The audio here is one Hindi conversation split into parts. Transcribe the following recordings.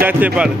जैसे पर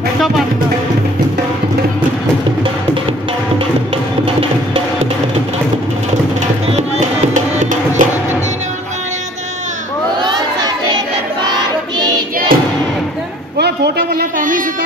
फ़ोटो बोला पानी सीता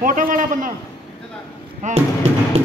फ़ोटो वाला बंदा हाँ।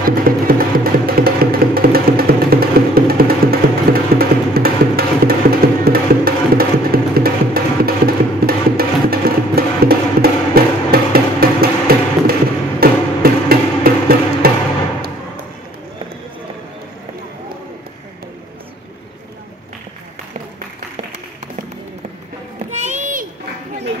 Order,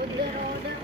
order.